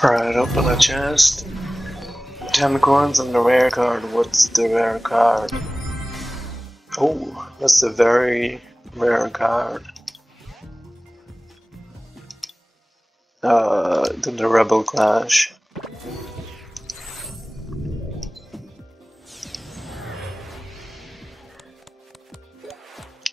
Alright, open a chest. 10 coins and the rare card. What's the rare card? Oh, that's a very rare card. Uh, then the Rebel Clash.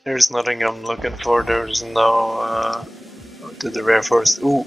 There's nothing I'm looking for. There's no. Uh, to the rare force. Ooh,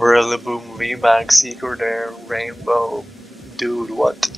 Rillaboom VMAX Seeker there, Rainbow. Dude, what?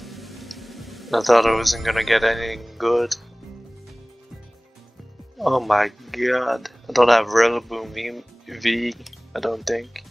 I thought I wasn't gonna get anything good. Oh my god. I don't have Rillaboom v, v, I don't think.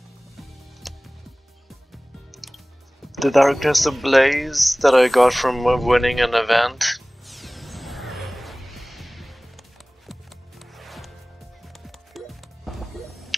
The Darkness Ablaze that I got from winning an event.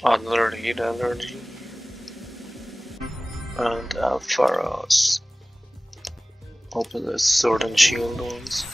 Another heat energy. And Alpharos. Open the sword and shield ones.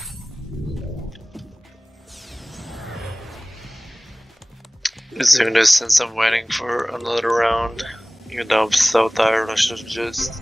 As soon as since I'm waiting for another round. you know I'm so tired, I should just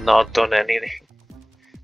not done anything.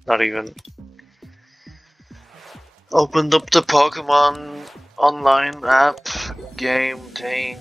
Not even opened up the Pokemon online app game thing.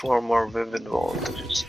Four more vivid voltages.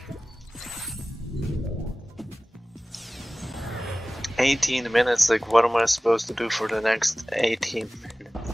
18 minutes, like what am I supposed to do for the next 18 minutes?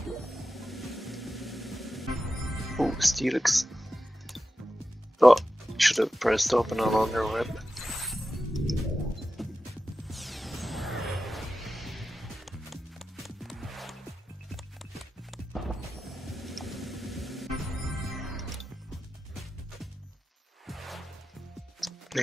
Oh, Steelix. Oh, should have pressed open a longer whip.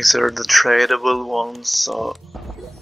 These are the tradable ones, so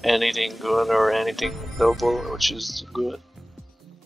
anything good or anything double, which is good.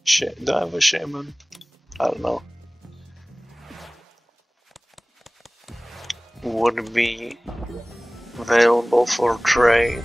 Sh do I have a shaman? I don't know. Would be available for trade.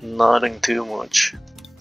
Nothing too much.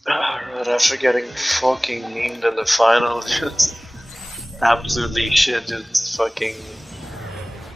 Ah, Alright, after getting fucking memed in the final, just absolutely shit, just fucking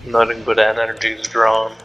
nothing but energies drawn.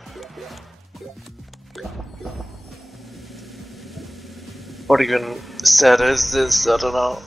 What even set is this? I don't know.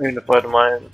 Unified mind.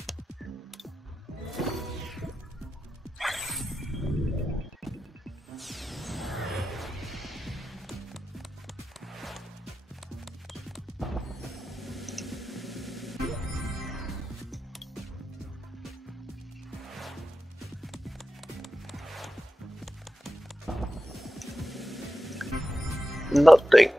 Nothing.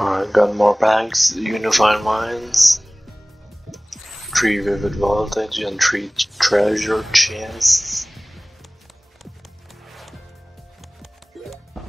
I got more packs, Unified Minds, 3 Vivid Voltage and 3 Treasure Chests.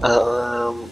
Um,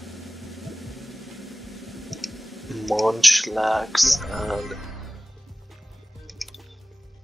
Munchlax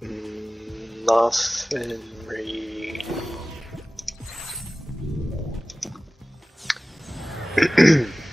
and nothing really.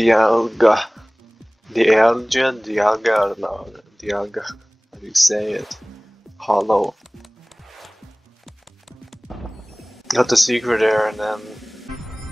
Dialga. Dialga, Dialga, no, Dialga. How do you say it? Hollow. Got the secret there and then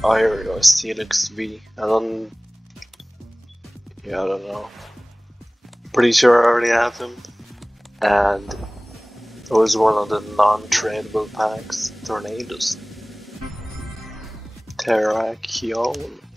Iron or Steelix V. I don't. Yeah, I don't know. Pretty sure I already have him. And it was one of the non tradable packs. Tornadus. Terrakion.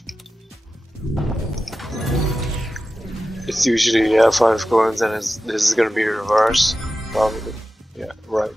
It's usually yeah five coins and this is gonna be reverse probably. Yeah, right.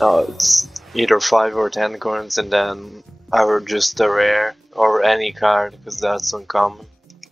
No, it's either five or ten coins and then either just a rare or any card because that's uncommon.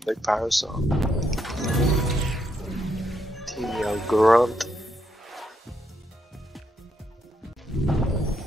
Like Parasol. Team Grunt.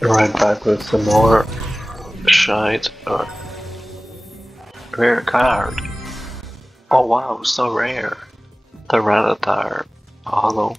Right back with some more shite or rare card. Oh wow, so rare. The Rattata hollow.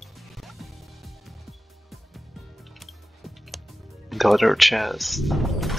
Other chest,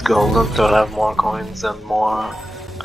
golden, don't have more coins and more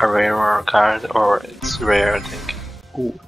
a rarer card, or it's rare, I think. Ooh.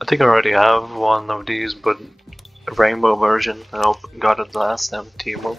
I think I already have one of these, but rainbow version. I hope got it last time, Teemo.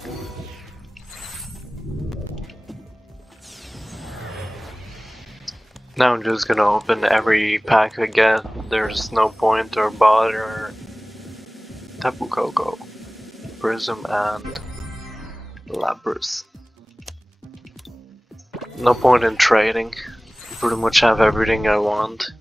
Now I'm just gonna open every pack again. There's no point or bother. Tapu Koko, Prism, and Lapras. No point in trading. Pretty much have everything I want.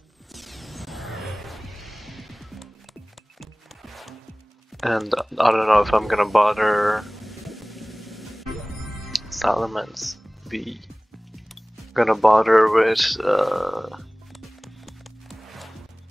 And I don't know if I'm gonna bother Salamence V. Gonna bother with uh,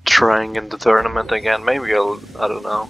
trying in the tournament again. Maybe I'll. I don't know.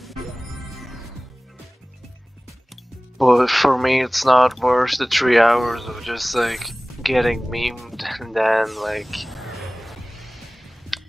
But for me, it's not worth the three hours of just like getting memed and then like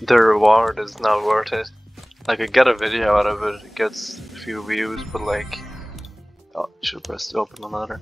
the reward is not worth it. Like I get a video out of it, it gets a few views, but like, oh, should pressed open another.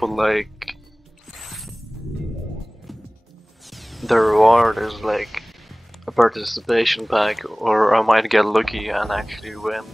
But like, the reward is like a participation pack, or I might get lucky and actually win.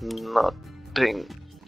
Nothing.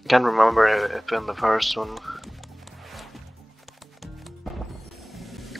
Can't remember if in the first one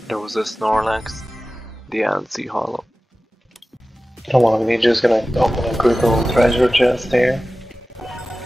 there was a Snorlax the Ansi Hollow. Come on, we're just gonna open a quick little treasure chest here.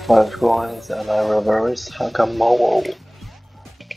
Five coins and I reverse Hakamo.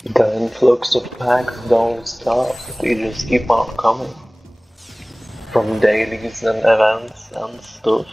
The influx of packs don't stop, they just keep on coming. From dailies and events and stuff.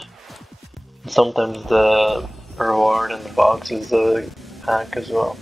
Sometimes the reward in the box is a pack as well.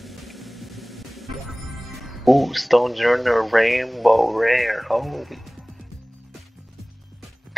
Ooh, Stonjourner Rainbow Rare, holy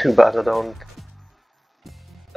too bad I don't.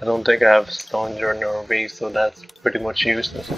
I don't think I have Stonjourner or V, so that's pretty much useless.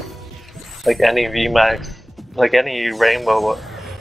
Like any VMAX, like any rainbow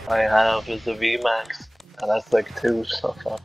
I have is a VMAX, and that's like two so far.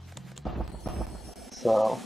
So,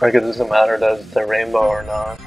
like it doesn't matter that it's a rainbow or not.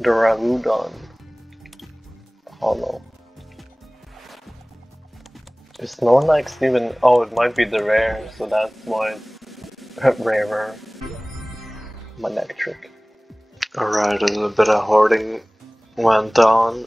The Ravudon Hollow. Is Snorlax even? Oh, it might be the rare, so that's why it's rarer Manectric. Alright, a little bit of hoarding went on.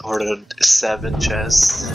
Hoarded seven chests.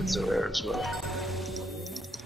It's a rare as well.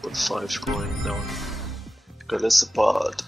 With five coins down. Golisopod.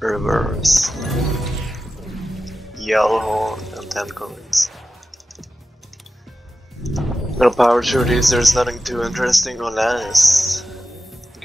Reverse. Yellow horn and 10 coins. No power through these, there's nothing too interesting unless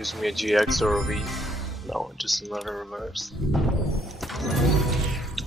gives me a GX or a V. No, just another reverse.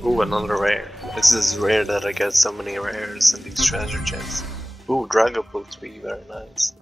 Ooh, another rare. This is rare that I get so many rares in these treasure chests. Ooh, Dragapult be very nice.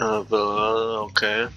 Uh, uh, okay.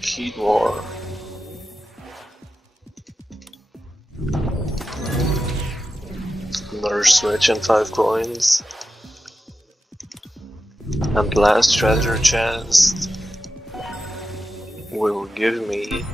Heat War. Another switch and 5 coins. And last treasure chest will give me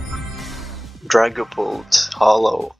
Dragapult Hollow.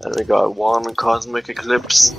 And we got one Cosmic Eclipse.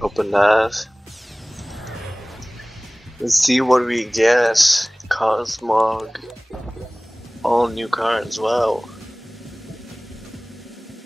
Open that. Let's see what we get. Cosmog. All new cards, wow.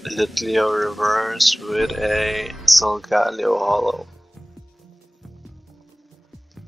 Litleo reverse with a Solgaleo Hollow.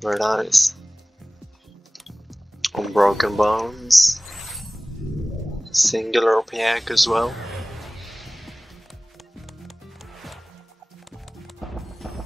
Very nice. Unbroken Bonds. Singular pack as well.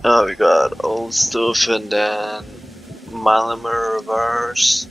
Oh, we got old stuff and then Malamar Reverse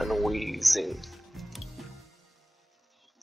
and Wheezing.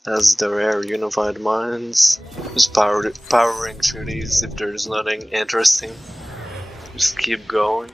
As the rare Unified Minds. Just power powering through these if there's nothing interesting. Just keep going.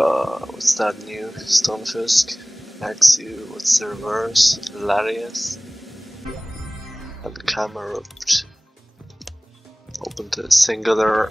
Uh, what's that new? Stunfisk, Axew, what's the reverse? Larius, and Camerupt. Open open to singular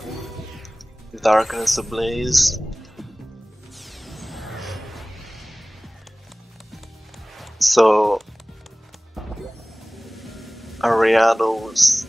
darkness ablaze. So Ariados,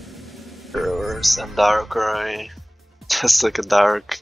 reverse and Darkrai. Just like a dark.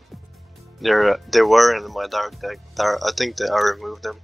They're they were in my dark deck. I think they I removed them.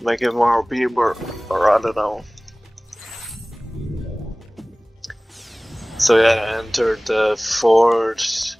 Make it more people, or I don't know. So yeah, I entered the fourth,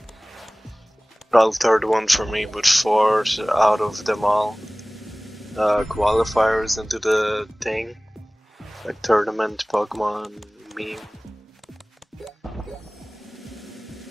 well third one for me, but fourth out of them all uh, qualifiers into the thing, like tournament, Pokemon, meme.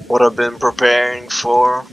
What I've been preparing for.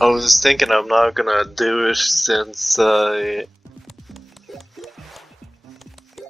I was thinking I'm not gonna do it since I...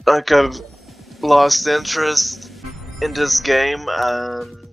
like I've lost interest in this game and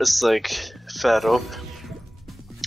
it's like fed up.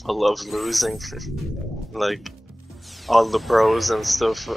I love losing. like all the pros and stuff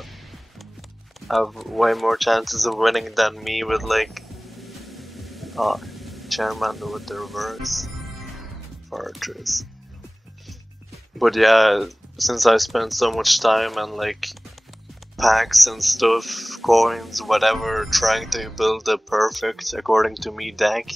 have way more chances of winning than me with like uh Charmander with the reverse Fortress. But yeah, since I spent so much time and like packs and stuff, coins, whatever, trying to build the perfect, according to me, deck.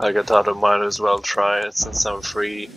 Like I thought I might as well try it since I'm free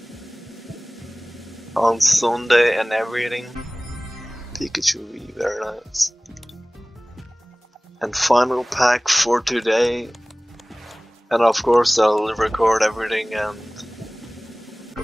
on Sunday and everything. Pikachu, be very nice. And final pack for today. And of course I'll record everything and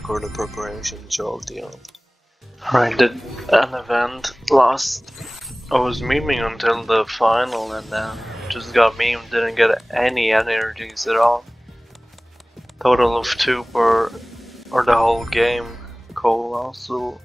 record the preparation Jolteon. I did an event last. I was memeing until the final and then just got memed, didn't get any energies at all. Total of two per or the whole game. Coalossal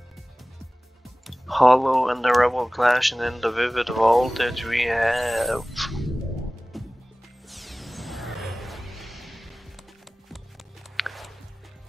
Hollow and the Rebel Clash and then the Vivid Voltage we have.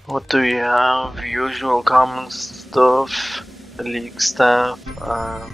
What do you have? Usual common stuff, league staff, and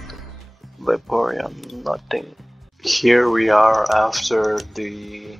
Vaporeon, nothing. Here we are after the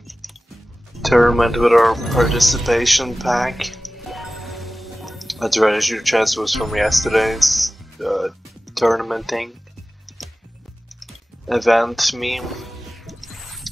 tournament with our participation pack. That treasure chest was from yesterday's uh, tournament thing. Event meme.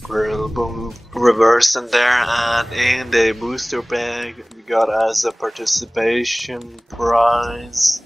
Reverse in there and in the booster bag we got as a participation prize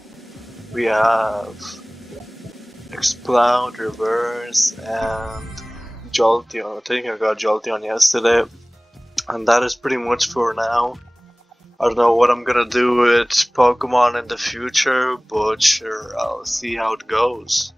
we have Exploud, Reverse and Jolteon. I think I got Jolteon yesterday and that is pretty much for now. I don't know what I'm gonna do with Pokemon in the future, but sure, I'll see how it goes.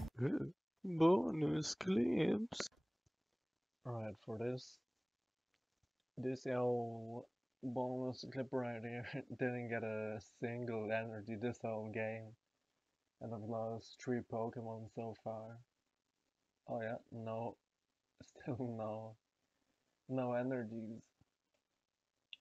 Bonus clips. Alright, for this, this old bonus clip right here didn't get a single energy this whole game. And I've lost three Pokemon so far. Oh yeah, no, still no, no energies.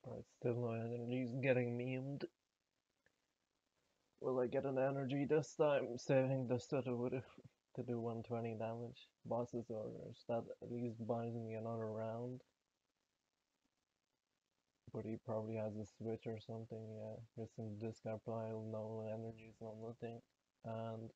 Alright, still no energies, getting memed. Will I get an energy this time? Saving the stutter would to do 120 damage. Boss's orders. That at least buys me another round. But he probably has a switch or something, yeah. The discard pile, no energies, no nothing. And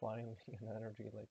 finally an energy, like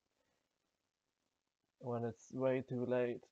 when it's way too late.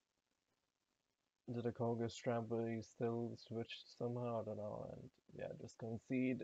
Did a Koga's Trap but he still switched somehow, I don't know, and yeah, just concede,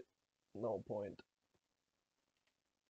no point.